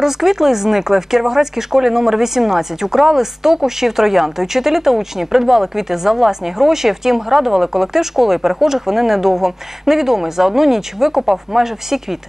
Розквітли і зникли. В Кіровоградській школі номер 18 украли 100 кущів троянд. Учителі та учні придбали квіти за власні гроші. Втім, радували колектив школи і перехожих вони недовго. Невідомий за одну ніч викопав майже всі квіти.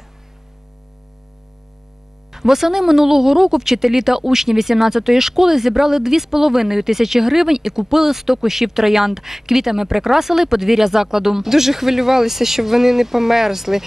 Восени минулого року вчителі та учні 18-ї школи зібрали 2,5 тисячі гривень і купили 100 кущів троянд. Квітами прикрасили подвір'я закладу. Дуже хвилювалися, щоб вони не померзли.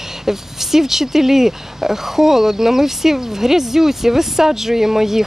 Всі вчителі е, холодно, ми всі в грязюці, висаджуємо їх.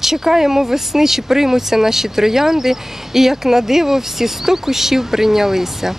Чекаємо весни, чи приймуться наші троянди. І як на диво, всі 100 кущів прийнялися.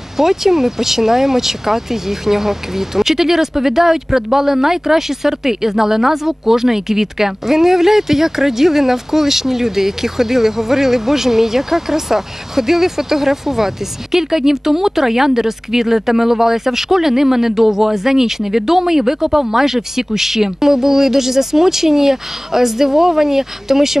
Потім ми починаємо чекати їхнього квіту. Вчителі розповідають, придбали найкращі сорти і знали назву кожної квітки. Ви не уявляєте, як раділи навколишні люди, які ходили, говорили, Боже мій, яка краса! Ходили фотографуватись. Кілька днів тому троянди розквітли та милувалися в школі ними недовго. За ніч невідомий викопав майже всі кущі. Ми були дуже засмучені, е, здивовані, тому що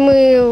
ми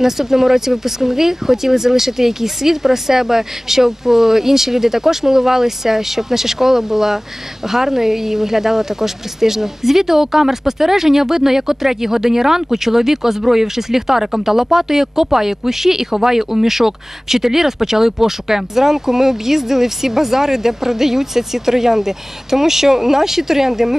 наступному році випускники хотіли залишити якийсь слід про себе, щоб е, інші люди також милувалися, щоб наша школа була гарною і виглядала також престижно. З відеокамер спостереження видно, як о третій годині ранку чоловік, озброївшись ліхтариком та лопатою, копає кущі і ховає у мішок. Вчителі розпочали пошуки. Зранку ми об'їздили всі базари, де продаються ці троянди, тому що наші троянди ми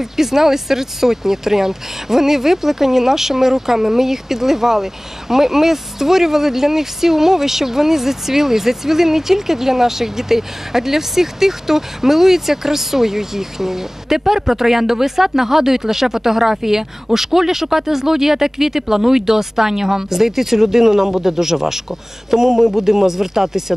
впізнали серед сотні троянд. Вони виплекані нашими руками. Ми їх підливали. Ми, ми створювали для них всі умови, щоб вони зацвіли. Зацвіли не тільки для наших дітей, а для всіх тих, хто милується красою їхньою. Тепер про трояндовий сад нагадують лише фотографії. У школі шукати злодія та квіти планують до останнього. Знайти цю людину нам буде дуже важко. Тому ми будемо звертатися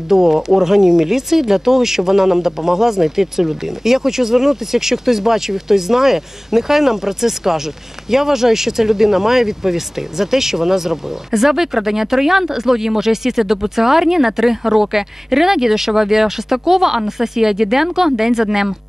до органів міліції для того, щоб вона нам допомогла знайти цю людину. І я хочу звернутися, якщо хтось бачив і хтось знає, нехай нам про це скажуть. Я вважаю, що ця людина має відповісти за те, що вона зробила. За викрадення троянд злодій може сісти до буцегарні на три роки. Ірина Дідушева, Віра Шестакова, Анастасія Діденко. День за днем.